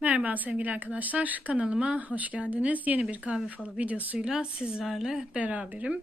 Merhaba sevgili arkadaşlar. Kanalıma hoş geldiniz. Yeni bir kahve falı videosuyla sizlerle beraberim.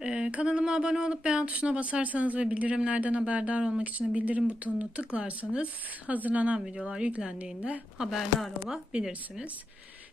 Ee, kanalıma abone olup beğen tuşuna basarsanız ve bildirimlerden haberdar olmak için bildirim butonunu tıklarsanız hazırlanan videolar yüklendiğinde haberdar olabilirsiniz.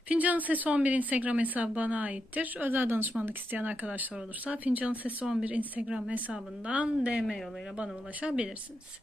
Fincanın Sesi 11 Instagram hesabı bana aittir. Özel danışmanlık isteyen arkadaşlar olursa Fincanın Sesi 11 Instagram hesabından DM yoluyla bana ulaşabilirsiniz.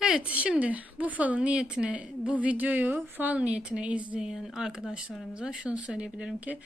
Evet şimdi bu falın niyetine bu videoyu fal niyetine izleyen arkadaşlarımıza şunu söyleyebilirim ki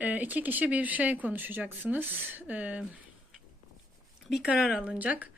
e, iki kişi bir şey konuşacaksınız. E, bir karar alınacak.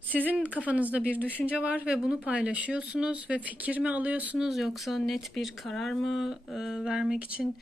Sizin kafanızda bir düşünce var ve bunu paylaşıyorsunuz ve fikir mi alıyorsunuz yoksa net bir karar mı e, vermek için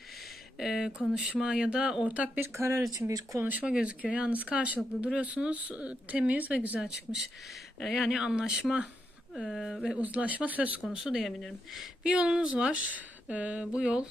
e, konuşma ya da ortak bir karar için bir konuşma gözüküyor. Yalnız karşılıklı duruyorsunuz e, temiz ve güzel çıkmış. E, yani anlaşma e, ve uzlaşma söz konusu diyebilirim. Bir yolunuz var. E, bu yol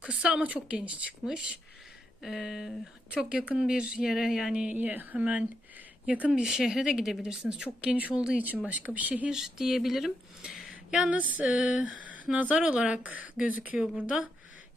kısa ama çok geniş çıkmış. E, çok yakın bir yere yani hemen yakın bir şehre de gidebilirsiniz. Çok geniş olduğu için başka bir şehir diyebilirim. Yalnız e, nazar olarak gözüküyor burada.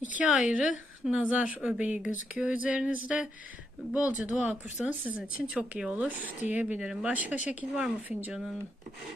İki ayrı nazar öbeği gözüküyor üzerinizde. Bolca dua kursanız sizin için çok iyi olur diyebilirim. Başka şekil var mı fincanın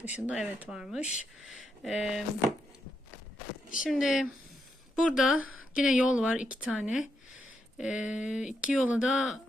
dışında? Evet varmış. Ee, şimdi burada yine yol var iki tane. Ee, iki yola da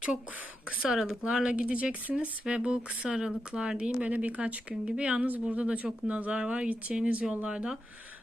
çok kısa aralıklarla gideceksiniz ve bu kısa aralıklar değil böyle birkaç gün gibi. Yalnız burada da çok nazar var. Gideceğiniz yollarda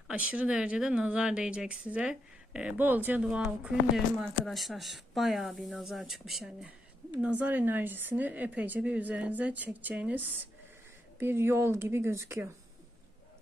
aşırı derecede nazar değecek size. Ee, bolca dua okuyun derim arkadaşlar. Bayağı bir nazar çıkmış yani. Nazar enerjisini epeyce bir üzerinize çekeceğiniz bir yol gibi gözüküyor.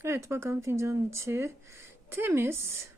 Evet bakalım fincanın içi temiz.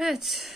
Evet.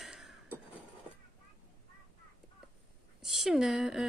Şimdi e,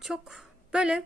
çok böyle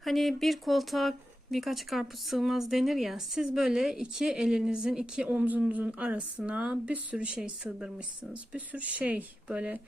hani bir koltuğa birkaç karpuz sığmaz denir ya. Siz böyle iki elinizin iki omzunuzun arasına bir sürü şey sığdırmışsınız. Bir sürü şey böyle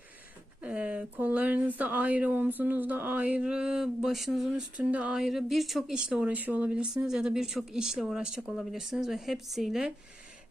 e, kollarınızda ayrı, omzunuzda ayrı, başınızın üstünde ayrı birçok işle uğraşıyor olabilirsiniz ya da birçok işle uğraşacak olabilirsiniz ve hepsiyle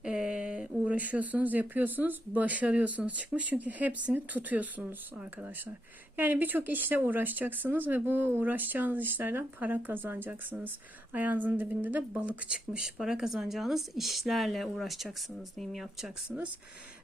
e, uğraşıyorsunuz, yapıyorsunuz, başarıyorsunuz çıkmış. Çünkü hepsini tutuyorsunuz arkadaşlar. Yani birçok işle uğraşacaksınız ve bu uğraşacağınız işlerden para kazanacaksınız. Ayağınızın dibinde de balık çıkmış. Para kazanacağınız işlerle uğraşacaksınız diyeyim yapacaksınız.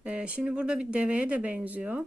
E, şimdi burada bir deveye de benziyor.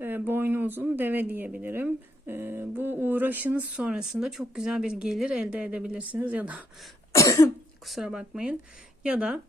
E, boynu uzun deve diyebilirim. E, bu uğraşınız sonrasında çok güzel bir gelir elde edebilirsiniz ya da kusura bakmayın ya da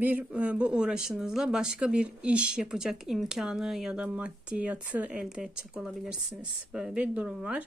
bir e, bu uğraşınızla başka bir iş yapacak imkanı ya da maddiyatı elde edecek olabilirsiniz. Böyle bir durum var.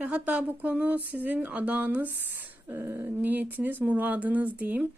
Ve hatta bu konu sizin adağınız, e, niyetiniz, muradınız diyeyim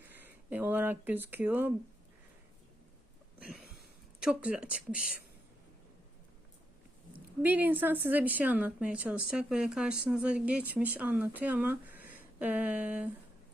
e, olarak gözüküyor. Çok güzel çıkmış. Bir insan size bir şey anlatmaya çalışacak. Böyle karşınıza geçmiş anlatıyor ama eee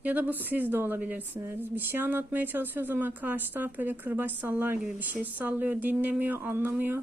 ya da bu siz de olabilirsiniz. Bir şey anlatmaya çalışıyoruz ama karşı taraf böyle kırbaç sallar gibi bir şey sallıyor, dinlemiyor, anlamıyor.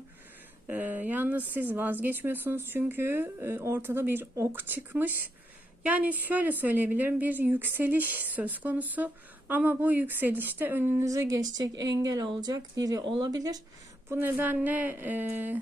Ee, yalnız siz vazgeçmiyorsunuz çünkü e, ortada bir ok çıkmış. Yani şöyle söyleyebilirim bir yükseliş söz konusu ama bu yükselişte önünüze geçecek engel olacak biri olabilir. Bu nedenle e,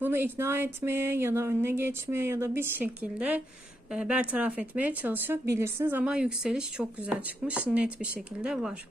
bunu ikna etmeye ya da önüne geçmeye ya da bir şekilde bertaraf etmeye çalışabilirsiniz ama yükseliş çok güzel çıkmış net bir şekilde var.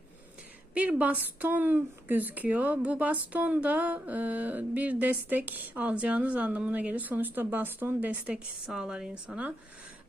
Bir baston gözüküyor. Bu baston da e, bir destek alacağınız anlamına gelir. Sonuçta baston destek sağlar insana.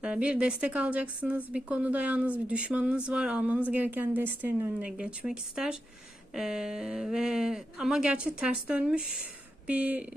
E, bir destek alacaksınız. Bir konuda yalnız bir düşmanınız var. Almanız gereken desteğin önüne geçmek ister. Ve ama gerçi ters dönmüş bir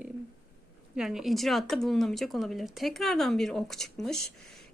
yani icraatta bulunamayacak olabilir. Tekrardan bir ok çıkmış.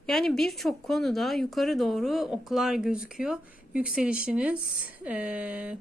Yani birçok konuda yukarı doğru oklar gözüküyor. Yükselişiniz e,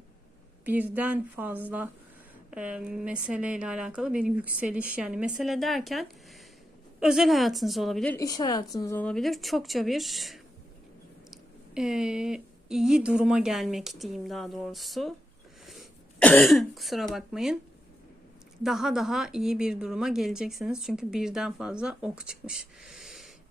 birden fazla e, meseleyle alakalı bir yükseliş yani mesele derken özel hayatınız olabilir, iş hayatınız olabilir. Çokça bir e, iyi duruma gelmek diyeyim daha doğrusu. Kusura bakmayın. Daha daha iyi bir duruma geleceksiniz çünkü birden fazla ok çıkmış.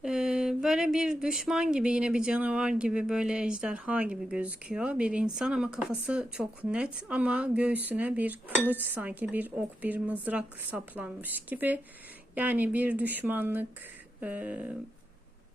Ee, böyle bir düşman gibi yine bir canavar gibi böyle ejderha gibi gözüküyor. Bir insan ama kafası çok net ama göğsüne bir kılıç sanki bir ok bir mızrak saplanmış gibi. Yani bir düşmanlık e,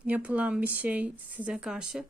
yapılan bir şey size karşı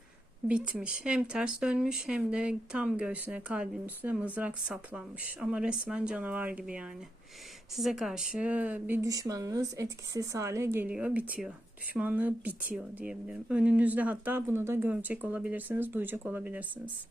bitmiş. Hem ters dönmüş hem de tam göğsüne kalbinin üstüne mızrak saplanmış. Ama resmen canavar gibi yani. Size karşı bir düşmanınız etkisiz hale geliyor, bitiyor. Düşmanlığı bitiyor diyebilirim. Önünüzde hatta bunu da görecek olabilirsiniz, duyacak olabilirsiniz.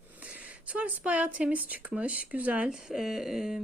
Sonrası bayağı temiz çıkmış, güzel, e, e,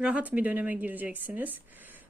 rahat bir döneme gireceksiniz.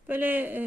Böyle e,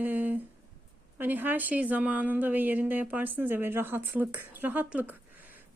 hani her şeyi zamanında ve yerinde yaparsınız ya ve rahatlık, rahatlık.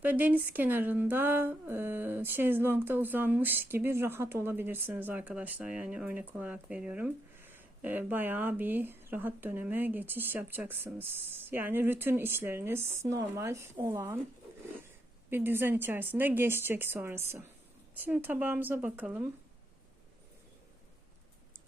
Böyle deniz kenarında e, şezlongda uzanmış gibi rahat olabilirsiniz arkadaşlar. Yani örnek olarak veriyorum. E, bayağı bir rahat döneme geçiş yapacaksınız. Yani rutin işleriniz normal olan bir düzen içerisinde geçecek sonrası. Şimdi tabağımıza bakalım.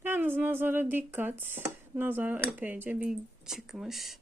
Yalnız nazara dikkat. Nazar epeyce bir çıkmış.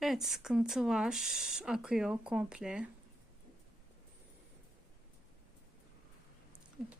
Evet sıkıntı var. Akıyor komple.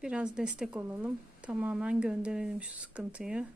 Biraz destek olalım. Tamamen gönderelim şu sıkıntıyı.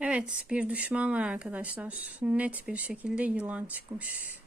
Evet, bir düşman var arkadaşlar. Net bir şekilde yılan çıkmış.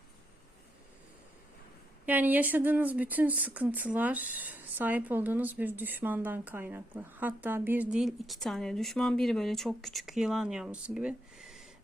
Yani yaşadığınız bütün sıkıntılar sahip olduğunuz bir düşmandan kaynaklı. Hatta bir değil iki tane düşman. Biri böyle çok küçük yılan yavrusu gibi.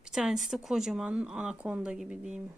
Bir tanesi de kocaman anakonda gibi diyeyim.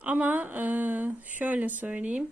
Ama e, şöyle söyleyeyim.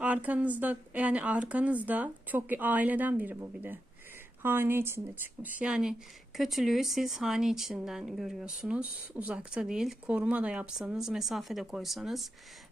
Arkanızda yani arkanızda çok aileden biri bu bir de. Hane içinde çıkmış. Yani kötülüğü siz hane içinden görüyorsunuz. Uzakta değil. Koruma da yapsanız, mesafe de koysanız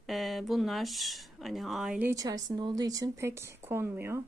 e, bunlar hani aile içerisinde olduğu için pek konmuyor.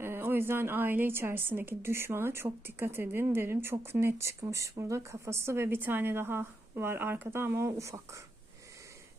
E, o yüzden aile içerisindeki düşmana çok dikkat edin derim. Çok net çıkmış burada kafası ve bir tane daha var arkada ama o ufak.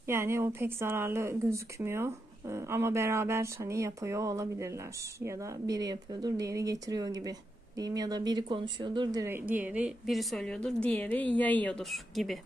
Yani o pek zararlı gözükmüyor. Ee, ama beraber hani yapıyor olabilirler. Ya da biri yapıyordur, diğeri getiriyor gibi diyeyim. Ya da biri konuşuyordur, diğeri biri söylüyordur, diğeri yayıyordur gibi.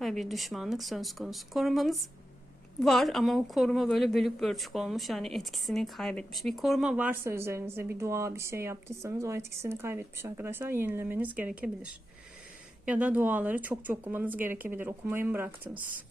Böyle bir düşmanlık söz konusu. Korumanız var ama o koruma böyle bölük bölçük olmuş yani etkisini kaybetmiş. Bir koruma varsa üzerinizde bir dua bir şey yaptıysanız o etkisini kaybetmiş arkadaşlar yenilemeniz gerekebilir. Ya da duaları çok çok okumanız gerekebilir. Okumayı mı bıraktınız?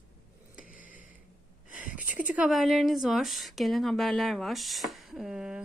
Küçük küçük haberleriniz var. Gelen haberler var. Ee,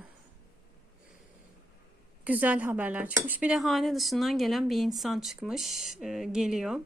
güzel haberler çıkmış. Bir de hane dışından gelen bir insan çıkmış. Ee, geliyor.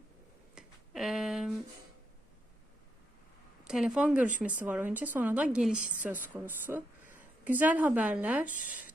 Ee, telefon görüşmesi var önce. Sonra da gelişi söz konusu. Güzel haberler.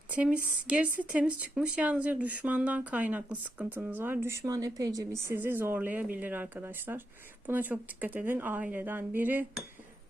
Temiz, gerisi temiz çıkmış. Yalnızca düşmandan kaynaklı sıkıntınız var. Düşman epeyce bir sizi zorlayabilir arkadaşlar. Buna çok dikkat edin. Aileden biri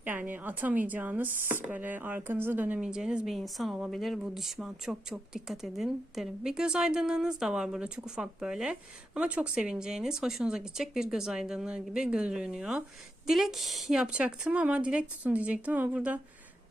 yani atamayacağınız, böyle arkanıza dönemeyeceğiniz bir insan olabilir bu düşman. Çok çok dikkat edin derim. Bir göz aydınlığınız da var burada çok ufak böyle. Ama çok sevineceğiniz, hoşunuza gidecek bir göz aydınlığı gibi görünüyor. Dilek yapacaktım ama dilek tutun diyecektim ama burada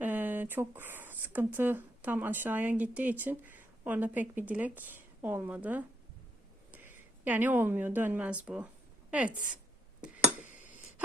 e, çok sıkıntı tam aşağıya gittiği için orada pek bir dilek olmadı. Yani olmuyor, dönmez bu. Evet.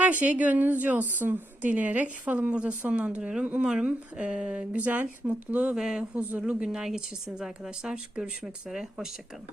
Her şey gönlünüzce olsun dileyerek falımı burada sonlandırıyorum. Umarım e, güzel, mutlu ve huzurlu günler geçirirsiniz arkadaşlar. Görüşmek üzere. Hoşçakalın.